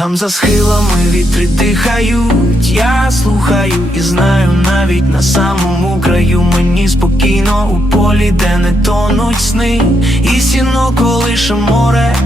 Там за схилами вітри дихають, я слухаю і знаю навіть на самому краю мені спокійно у полі, де не тонуть сни, і сіно колише море.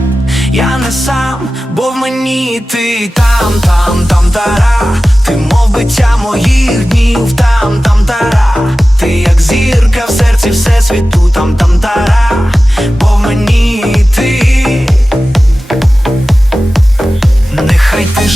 Я не сам, бо в мені ти там, там, там тара, ти мов биття моїх днів, там, там тара, ти як зірка в серці всесвіту, там, там тара,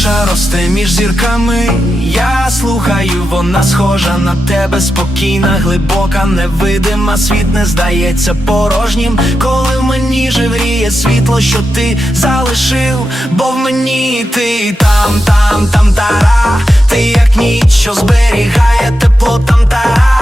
Тиша росте між зірками, я слухаю, вона схожа на тебе, спокійна, глибока, невидима, світ не здається порожнім, коли в мені живріє світло, що ти залишив, бо в мені ти там, там, там тара, ти як ніч, що зберігає тепло, там тара,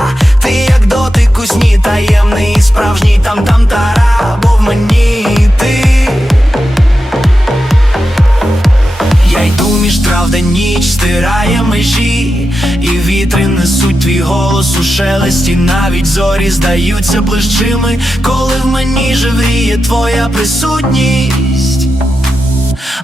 між трав, де ніч стирає межі, і вітри несуть твій голос у шелесті, навіть зорі здаються ближчими, коли в мені живріє твоя присутність.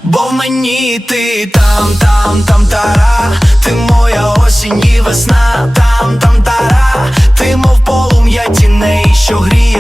Бо в мені ти там, там, там тара, ти моя осінь і весна, там, там тара, ти мов полум'я тіней, що гріє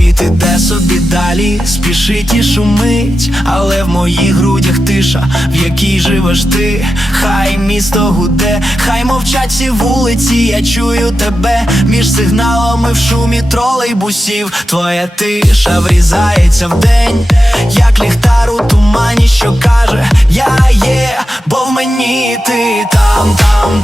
світ іде собі далі, спішить і шумить, але в моїх грудях тиша, в якій живеш ти, хай місто гуде, хай мовчать всі вулиці, я чую тебе. Між сигналами в шумі тролейбусів. Твоя тиша врізається в день, як ліхтар у тумані, що каже, я є, бо в мені ти там, там,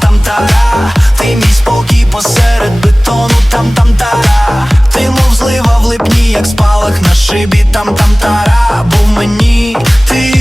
там тара, ти мій спокій посеред бетону, там, там тара, ти мов злива в липні, як спалах на шибі, там, там тара, бо мені ти.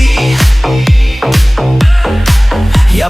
Я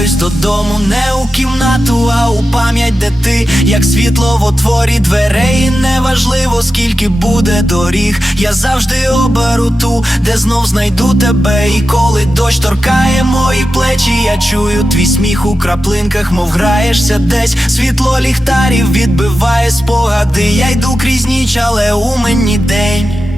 повертаюсь додому, не у кімнату, а у пам'ять, де ти, як світло в отворі дверей, неважливо, скільки буде доріг. Я завжди оберу ту, де знов знайду тебе. І коли дощ торкає мої плечі, я чую твій сміх у краплинках, мов граєшся десь. Світло ліхтарів відбиває спогади. Я йду крізь ніч, але у мені день.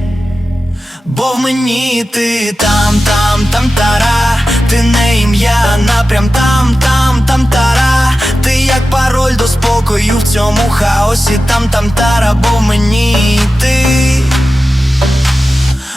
Бо в мені ти там, там, там тара, ти не ім'я, напрям цьому хаосі, там, там тара, бо мені ти.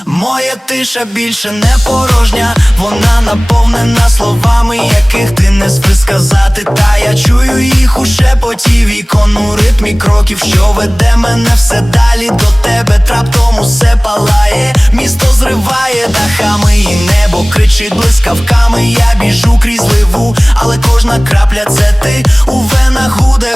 Моя тиша більше не порожня, вона наповнена словами, яких ти не спи сказати. Та я чую їх у шепоті вікон у ритмі кроків, що веде мене все далі до тебе. Траптом усе палає, місто зриває дахами, і небо кричить блискавками. Я біжу крізь ливу, але кожна крапля це ти у венах гуде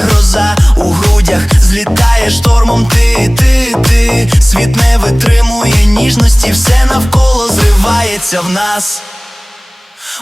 гроза, злітає штормом. Ти, ти, ти, світ не витримує ніжності, все навколо зривається в нас.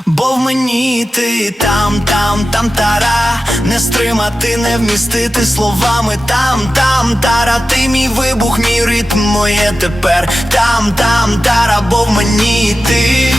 Бо в мені ти там, там, там тара, не стримати, не вмістити словами. Там, там тара, ти мій вибух, мій ритм, моє тепер. Там, там тара, бо в мені ти.